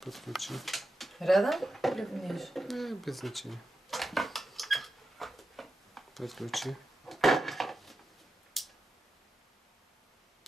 Подключи. Рядом или вниз? Э, без значения. Подключи.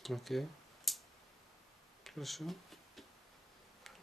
Окей. Хорошо.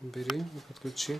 Бери и подключи.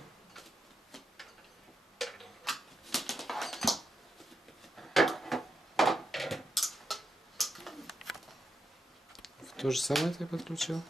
То же самое ты подключил?